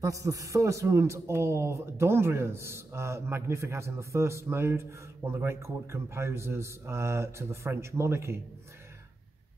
That's the first movement of Dandrieu's uh, Magnificat in the first mode, one of the great court composers uh, to the French monarchy.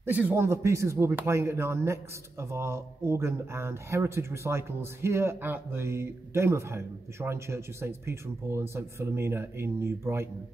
This is one of the pieces we'll be playing in our next of our organ and heritage recitals here at the Dome of Home, the Shrine Church of Saints Peter and Paul and St Philomena in New Brighton.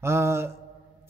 Uh,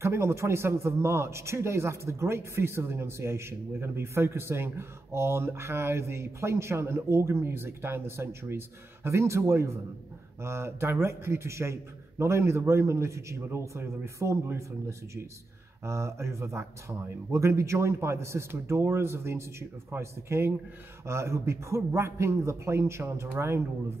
coming on the 27th of March, two days after the Great Feast of the Annunciation, we're going to be focusing on how the plain chant and organ music down the centuries have interwoven uh, directly to shape not only the Roman liturgy but also the Reformed Lutheran liturgies uh, over that time. We're going to be joined by the Sister Adorers of the Institute of Christ the King, uh, who'll be put, wrapping the plain chant around all of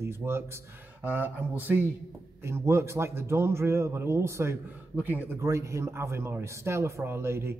these works uh, and we'll see in works like the Dandrieu, but also looking at the great hymn Ave Maris Stella for Our Lady,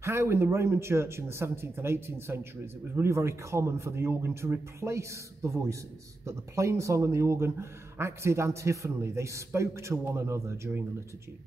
how in the Roman Church in the 17th and 18th centuries it was really very common for the organ to replace the voices, that the plain song and the organ acted antiphonally, they spoke to one another during the liturgy.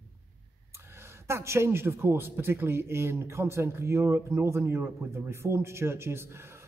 That changed, of course, particularly in continental Europe, Northern Europe with the Reformed churches,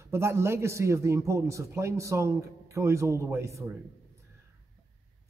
but that legacy of the importance of plain song goes all the way through.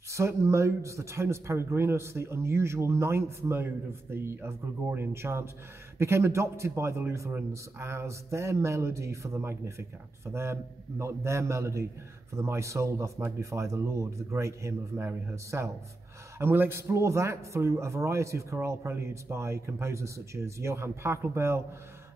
Certain modes, the tonus peregrinus, the unusual ninth mode of the of Gregorian chant, became adopted by the Lutherans as their melody for the Magnificat, for their, their melody for the My Soul Doth Magnify the Lord, the great hymn of Mary herself. And we'll explore that through a variety of chorale preludes by composers such as Johann Pachelbel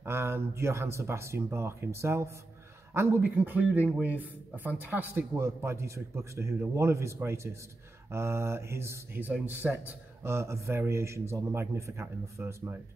and Johann Sebastian Bach himself. And we'll be concluding with a fantastic work by Dietrich Buxtehude, one of his greatest, uh, his, his own set uh, of variations on the Magnificat in the first mode.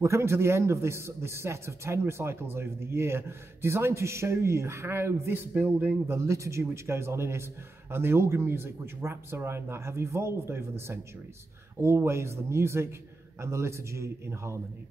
We're coming to the end of this, this set of 10 recitals over the year, designed to show you how this building, the liturgy which goes on in it, and the organ music which wraps around that have evolved over the centuries. Always the music and the liturgy in harmony.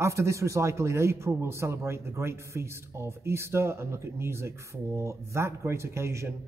After this recital in April, we'll celebrate the great feast of Easter and look at music for that great occasion.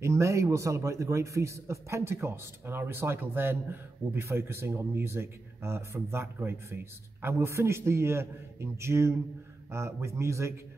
In May, we'll celebrate the great feast of Pentecost, and our recital then will be focusing on music uh, from that great feast. And we'll finish the year in June uh, with music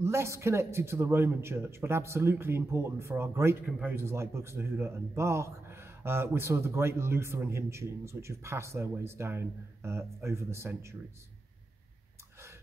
less connected to the Roman Church, but absolutely important for our great composers like Buxtehude and Bach, uh, with some of the great Lutheran hymn tunes which have passed their ways down uh, over the centuries.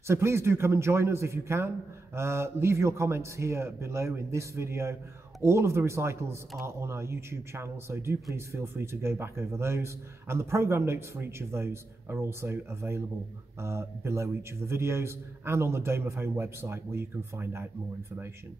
So please do come and join us if you can. Uh, leave your comments here below in this video. All of the recitals are on our YouTube channel, so do please feel free to go back over those. And the program notes for each of those are also available uh, below each of the videos and on the Dome of Home website where you can find out more information.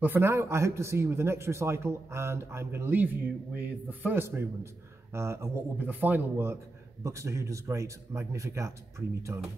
But for now, I hope to see you with the next recital, and I'm going to leave you with the first movement uh, of what will be the final work, Buxtehude's great Magnificat Primi Toni.